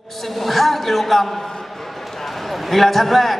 15กิโลกรัมนี่แหละท่านแรก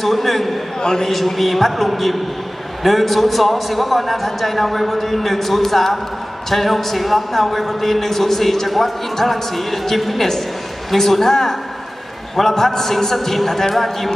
101อรณีชูมีพัดลุงยิม 102 ศิวกรนาทันใจนาเวโปรตีน 103 ชัยนงศิลล้ำนาเวโปรตีน 104จักรวัฒอินทรังสีจิมฟิตเนส 105 วรพัฒน์สิงห์สถิตหาไทยราชยิม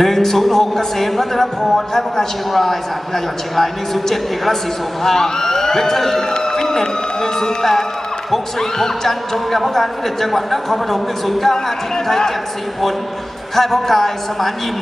106 เกษมรัตนพรค่ายประกาเชียงรายสามกีฬาจังหวัดเชียงราย 107 เอกราชศรีโสภาเวกเตอร์ฟิตเนส 108 พงศรีพงษ์จันทร์ชมการพ่อการฟิตเนสจังหวัดนครปฐม 109 อาทิตย์ไทยแจ่มสีผล ค่ายพ่อกายสมานยิม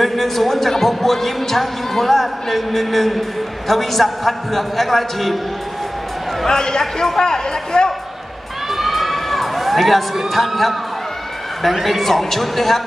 110 จักรพงศ์บัวยิ้ม ช้างยิมโคราช 111 ทวีศักดิ์พันธุ์เผือก แอคไลท์ทีมมาอย่ายักคิ้วป้าอย่ายักคิ้วนักกีฬา11ท่านครับ แบ่งเป็น 2 ชุดนะครับ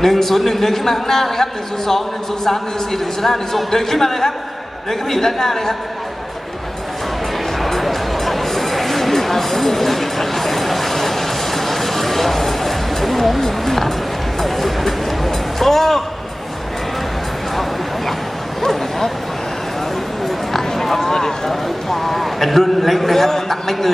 101 เดินขึ้นมาข้างหน้าเลยครับ 102 103 104 105 106เดินขึ้นมาเลยครับ เดินขึ้นมาอยู่ด้านหน้าเลยครับ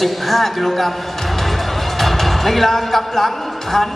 65 กิโลกรัมนักกีฬากลับหลังหัน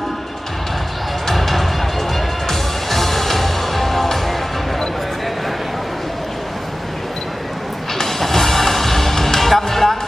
กลับหลัง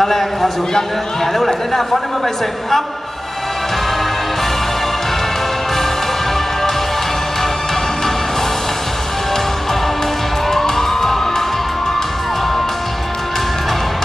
ท่าแรกขอสูงกล้ามเนื้อแขนแล้วไหล่ด้านหน้าฟอนต์ให้มาไปเสร็จอัพ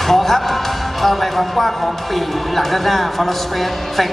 พอครับต่อไปความกว้างของปีกหลังด้านหน้าฟอนต์สเปซเฟก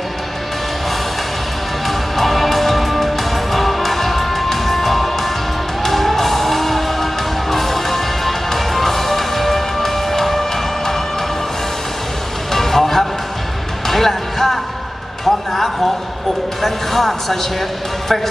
ของอกด้านข้างไซเชฟเฟก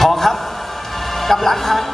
พอครับกับหลังหัน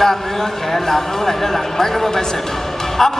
กล้ามเนื้อแขนหลังแล้วไหล่ด้านหลังไว้ก็ไปเสร็จอัพ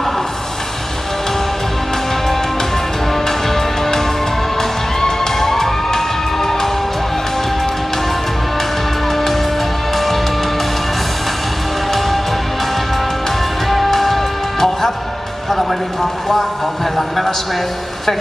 ถ้าเราไปมีความกว้างของแผ่นหลังแมลสเมนเฟก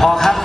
พอครับ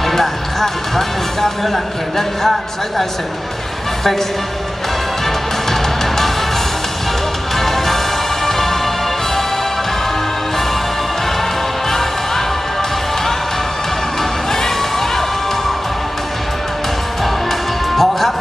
ในหลังข้างอีกครั้งหนึ่งกล้ามเนื้อหลังแขนด้านข้างไซส์ไตเซ็ปเฟก พอครับ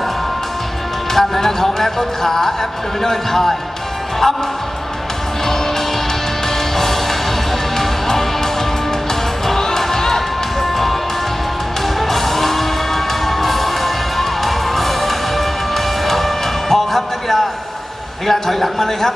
กล้ามเนื้อหน้าท้องและต้นขาแอปโดมิโนทายอัพพอครับนักกีฬานักกีฬาถอยหลังมาเลยครับ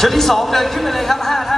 ชุดที่สองเดินขึ้นไปเลยครับห้าท่าน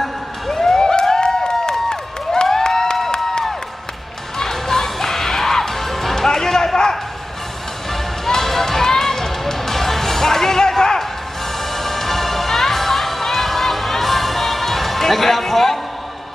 นักกีฬาพร้อม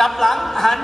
กลับหลังหัน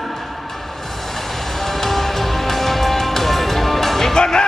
อีกคนนะ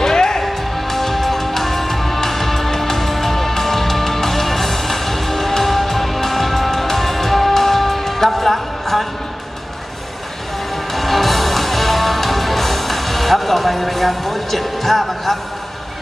เฮ้ยกลับหลังหันครับต่อไปจะเป็นการโพสเจ็ดท่าบังคับ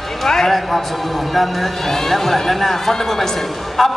อีกไว้แสดงความสมดุลของกล้ามเนื้อแขนและหัวไหล่ด้านหน้าฟอนต์ดับเบิลไบเซ็ปอัพ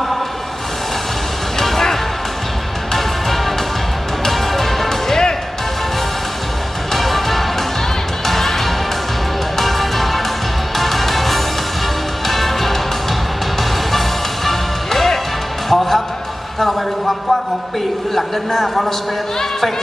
ความกว้างของปีกหรือหลังด้านหน้าคอร์สเปซเฟก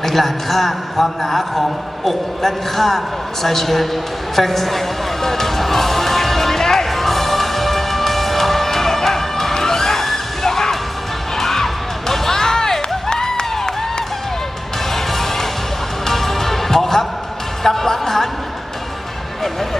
ในหลานข้าง ความหนาของอกด้านข้างไซเชนเฟกซ์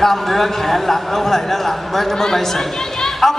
ล้ามเนื้อแขนหลังแล้วไหล่ด้านหลังไว้จะไม่ใบเสร็จอัพ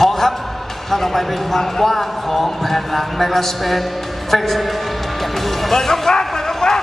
พอครับถ้าต่อไปเป็นความกว้างของแผ่นหลังแมกลาสเปนเฟกซ์เปิดกว้างเปิดกว้าง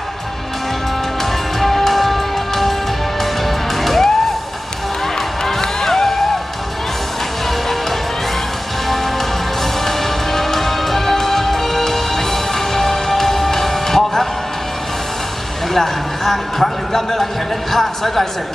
าหันข้างอีกครั้งหนึ่งกล้ามเนื้อหลังแขนด้านข้างซ้ายไตรเสร็จ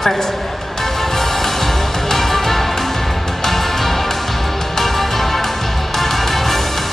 เฟกซ์ๆ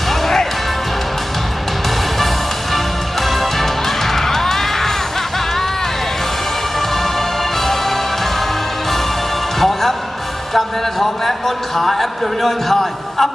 เอาไว้พอครับกล้ามเนื้อหน้าท้องและต้นขาแอปโดมิโนทายอัพ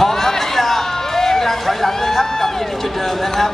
พอครับนี่ละเวลาถอยหลังเลยครับกลับไปยืนที่จุดเดิมนะครับ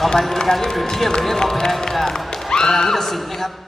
ต่อไปเป็นการเรียกเปรียบเทียบหรือเรียกความแพ้จากคณะวิทยาศิลป์นะครับ